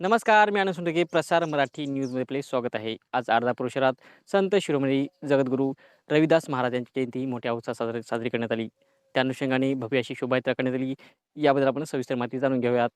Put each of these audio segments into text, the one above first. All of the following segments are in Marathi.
नमस्कार मी आनंद की प्रसार मराठी न्यूजमध्ये आपले स्वागत आहे. आज अर्धापूर शहरात संत शिरोमणी जगद्गुरू रविदास महाराज यांची जयंती मोठ्या उत्साहात साजरी साजरी करण्यात आली. त्या अनुषंगाने भव्य अशी शोभायात्रा करण्यात आली. याबद्दल आपण सविस्तर माहिती जाणून घेऊयात.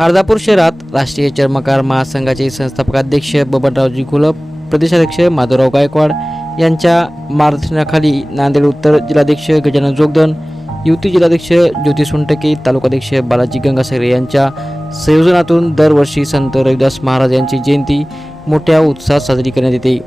अर्धापूर शहरात राष्ट्रीय चर्मकार महासंघाचे संस्थापक अध्यक्ष बबनरावजी घोलप प्रदेशाध्यक्ष माधवराव गायकवाड यांच्या मार्गदर्शनाखाली नांदेड उत्तर जिल्हाध्यक्ष गजानन जोगदन युती जिल्हाध्यक्ष ज्योती सुंटके तालुकाध्यक्ष बालाजी गंगासरे यांच्या संयोजनातून दरवर्षी संत रविदास महाराज यांची जयंती मोठ्या उत्साहात साजरी करण्यात येते.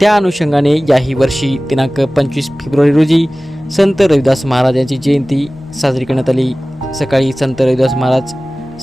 त्या अनुषंगाने याही वर्षी दिनांक पंचवीस फेब्रुवारी रोजी संत रविदास महाराज यांची जयंती साजरी करण्यात आली. सकाळी संत रविदास महाराज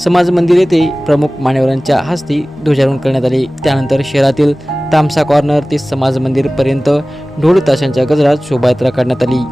समाज मंदिर येथे प्रमुख मान्यवरांच्या हस्ते ध्वजारोहण करण्यात आले. त्यानंतर शहरातील तामसा कॉर्नर ते समाज मंदिरपर्यंत ढोल ताशांच्या गजरात शोभायात्रा काढण्यात आली.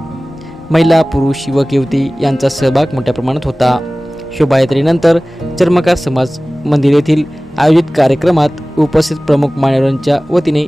महिला पुरुष युवक युवती यांचा सहभाग मोठ्या प्रमाणात होता. शोभायात्रेनंतर चर्मकार समाज मंदिर येथील आयोजित कार्यक्रमात उपस्थित प्रमुख मान्यवरांच्या वतीने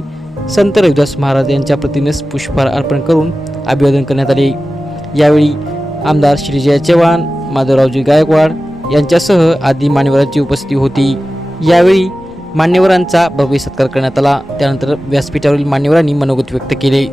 संत रविदास महाराज यांच्या प्रतिमेस पुष्पहार अर्पण करून अभिवादन करण्यात आले. यावेळी आमदार श्रीजय चव्हाण माधवरावजी गायकवाड यांच्यासह आदी मान्यवरांची उपस्थिती होती. यावेळी मान्यवरांचा भव्य सत्कार करण्यात आला. त्यानंतर व्यासपीठावरील मान्यवरांनी मनोगत व्यक्त केले.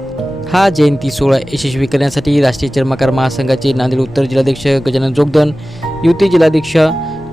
हा जयंती सोहळा यशस्वी करण्यासाठी राष्ट्रीय चर्मकार महासंघाचे नांदेड उत्तर जिल्हाध्यक्ष गजानन जोगदन युती जिल्हाध्यक्ष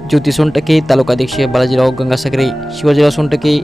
ज्योती सोनटके तालुकाध्यक्ष बालाजीराव गंगासागरे शिवाजीराव सोनटके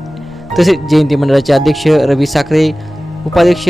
तसेच जयंती मंडळाचे अध्यक्ष रवी साखरे उपाध्यक्ष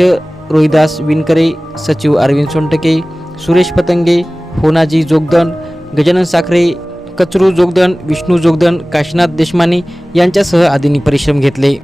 रोहिदास विनकरे सचिव अरविंद सोनटके सुरेश पतंगे होनाजी जोगदन गजानन साखरे कचरू जोगदन विष्णू जोगदन काशीनाथ देशमाने यांच्यासह आदींनी परिश्रम घेतले.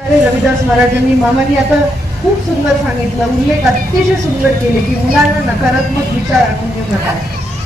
रविदास महाराजांनी मामानी आता खूप सुंदर सांगितलं. उल्लेख अतिशय सुंदर केले की मुलांना नकारात्मक विचार आणून देऊ नका.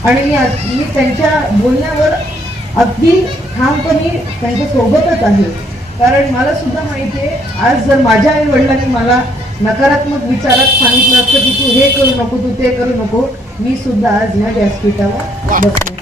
आणि मी मी त्यांच्या बोलण्यावर अगदी ठामपणे त्यांच्या सोबतच आहे. कारण मला सुद्धा माहिती आहे आज जर माझ्या आई वडिलांनी मला नकारात्मक विचारात सांगितलं असतं की तू हे करू नको तू ते करू नको मी सुद्धा आज या व्यासपीठावर बसले.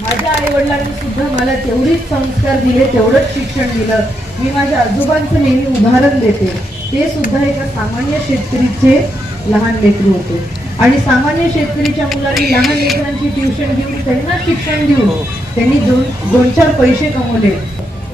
माझ्या आई वडिलांनी सुद्धा मला तेवढीच संस्कार दिले तेवढंच शिक्षण दिलं. मी माझ्या आजोबांचं नेहमी उदाहरण देते. ते सुद्धा एका सामान्य शेतकरीचे लहान लेकरू होते. आणि सामान्य शेतकरीच्या मुलांनी लहान लेकरांची ट्युशन घेऊन त्यांना शिक्षण देऊन त्यांनी दोन दोन चार पैसे कमवले.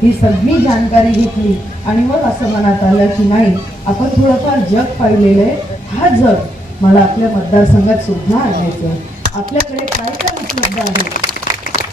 ही सगळी जाणकारी घेतली आणि मग असं मनात आलं की नाही आपण थोडंफार जग पाहिलेलं आहे. हा जग मला आपल्या मतदारसंघात सुद्धा आणायचं आपल्याकडे काय काय उपलब्ध आहे?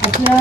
आपल्या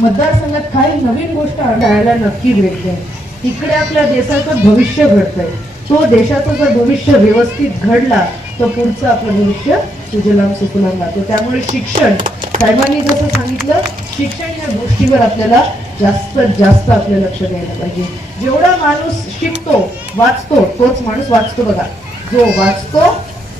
मतदारसंघात काही नवीन गोष्ट आढळायला नक्की भेटते तिकडे आपल्या देशाचं भविष्य घडतंय. तो देशाचं जर भविष्य व्यवस्थित घडला तर पुढचं आपलं भविष्य सुजलाम सुफलाम राहतो. त्यामुळे शिक्षण साहेबांनी जसं सांगितलं शिक्षण या गोष्टीवर आपल्याला जास्तीत जास्त आपलं लक्ष द्यायला पाहिजे. जेवढा माणूस शिकतो वाचतो तोच माणूस वाचतो बघा. जो वाचतो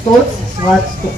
तोच वाचतो.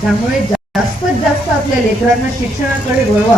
त्यामुळे जास्तीत जास्त आपल्या लेकरांना शिक्षणाकडे वळवा.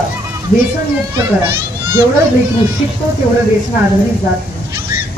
व्यसनमुक्त करा. जेवढं लेकरू शिकतो तेवढं व्यसन आधारित जात नाही.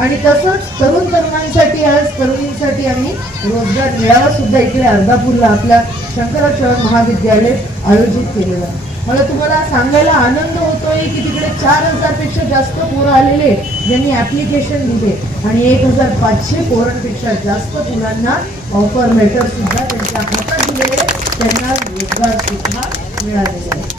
आणि तसंच तरुण तरुणांसाठी आज तरुणींसाठी आम्ही रोजगार मेळावा सुद्धा इकडे अर्धापूरला आपल्या शंकरराव महाविद्यालय आयोजित केलेला मला तुम्हाला सांगायला आनंद होतोय की तिकडे चार हजारपेक्षा जास्त पोरं आलेले ज्यांनी ॲप्लिकेशन दिले. आणि एक हजार पाचशे पोरांपेक्षा जास्त मुलांना ऑफर लेटर सुद्धा त्यांच्या हातात दिलेले त्यांना रोजगार सुद्धा आहे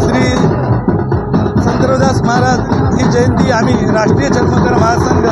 श्री संतरदास महाराज ही जयंती आम्ही राष्ट्रीय जन्मकर महासंघ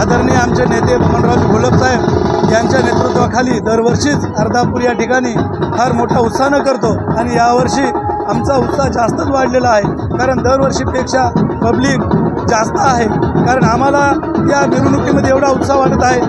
आदरणीय आमचे नेते बबनराव घोलप साहेब यांच्या नेतृत्वाखाली दरवर्षीच अर्धापूर या ठिकाणी फार मोठा उत्साहानं करतो. आणि यावर्षी आमचा उत्साह जास्तच वाढलेला आहे. कारण दरवर्षीपेक्षा पब्लिक जास्त आहे. कारण आम्हाला या मिरवणुकीमध्ये एवढा उत्साह वाटत आहे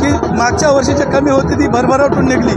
की मागच्या वर्षीची कमी होती ती भरभराटून निघली.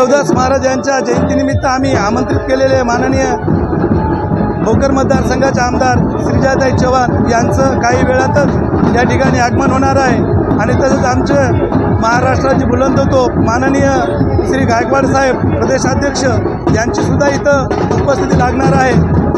देवदास महाराज यांच्या जयंतीनिमित्त आम्ही आमंत्रित केलेले माननीय भोकर मतदारसंघाचे आमदार श्रीजाताई चव्हाण यांचं काही वेळातच या ठिकाणी आगमन होणार आहे. आणि तसंच आमचे महाराष्ट्राची बुलंद होतो माननीय श्री गायकवाड साहेब प्रदेशाध्यक्ष यांचीसुद्धा इथं उपस्थिती लागणार आहे.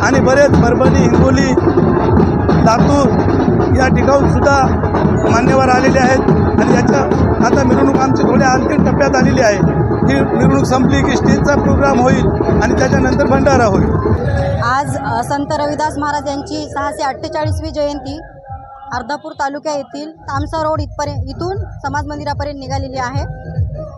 आणि बरेच परभणी हिंगोली लातूर या ठिकाणसुद्धा मान्यवर आलेले आहेत. आणि याच्या आता मिरवणूक आमची थोड्या अंतिम टप्प्यात आलेली आहे. ही संपली की स्टेजचा प्रोग्राम होईल आणि त्याच्यानंतर भंडारा होईल. आज संत रविदास महाराज यांची सहाशे अठ्ठेचाळीसवी जयंती अर्धापूर तालुक्या येथील तामसा रोड इथपर्यंत इथून समाज मंदिरापर्यंत निघालेली आहे.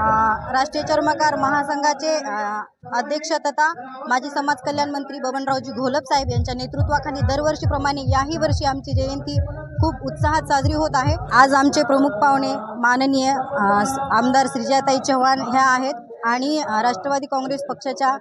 राष्ट्रीय चर्मकार महासंघाचे अध्यक्ष तथा माजी समाज कल्याण मंत्री बबनरावजी घोलप साहेब यांच्या नेतृत्वाखाली दरवर्षीप्रमाणे याही वर्षी आमची जयंती खूप उत्साहात साजरी होत आहे. आज आमचे प्रमुख पाहुणे माननीय आमदार श्रीजाताई चव्हाण ह्या आहेत आणि राष्ट्रवादी काँग्रेस पक्षाच्या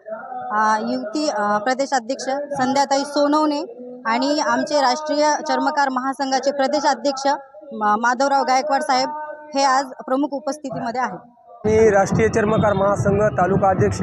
युती युवती प्रदेशाध्यक्ष संध्याताई सोनवणे आणि आमचे राष्ट्रीय चर्मकार महासंघाचे प्रदेशाध्यक्ष म- माधवराव गायकवाड साहेब हे आज प्रमुख उपस्थितीमध्ये आहेत. मी राष्ट्रीय चर्मकार महासंघ तालुका अध्यक्ष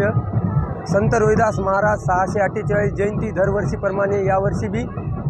संत रोहिदास महाराज सहाशे अठ्ठेचाळीस जयंती दरवर्षीप्रमाणे यावर्षी बी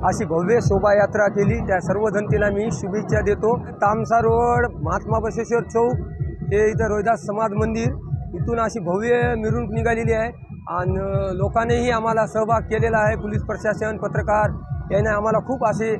अशी भव्य शोभायात्रा केली. त्या सर्व जनतेला मी शुभेच्छा देतो. तामसा रोड महात्मा बसवेश्वर चौक ते इथं रोहिदास समाज मंदिर इथून अशी भव्य मिरवणूक निघालेली आहे. आणि लोकांनीही आम्हाला सहभाग केलेला आहे. पोलीस प्रशासन पत्रकार याने आम्हाला खूप असे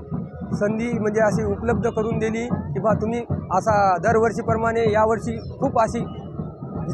संधी म्हणजे अशी उपलब्ध करून दिली की बा तुम्ही असा दरवर्षीप्रमाणे यावर्षी खूप अशी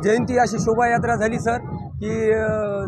जयंती अशी शोभायात्रा झाली सर की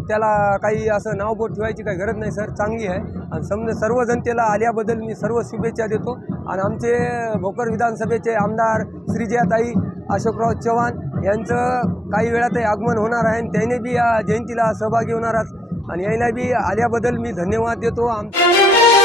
त्याला काही असं नावबोट ठेवायची काही गरज नाही सर चांगली आहे. आणि समजा सर्व जनतेला आल्याबद्दल मी सर्व शुभेच्छा देतो. आणि आमचे भोकर विधानसभेचे आमदार श्रीजयाताई अशोकराव चव्हाण यांचं काही वेळातही आगमन होणार आहे. आणि त्याने बी या जयंतीला सहभागी होणार आणि यायला बी आल्याबद्दल मी धन्यवाद देतो. आम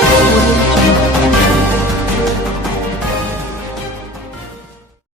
我的紧握。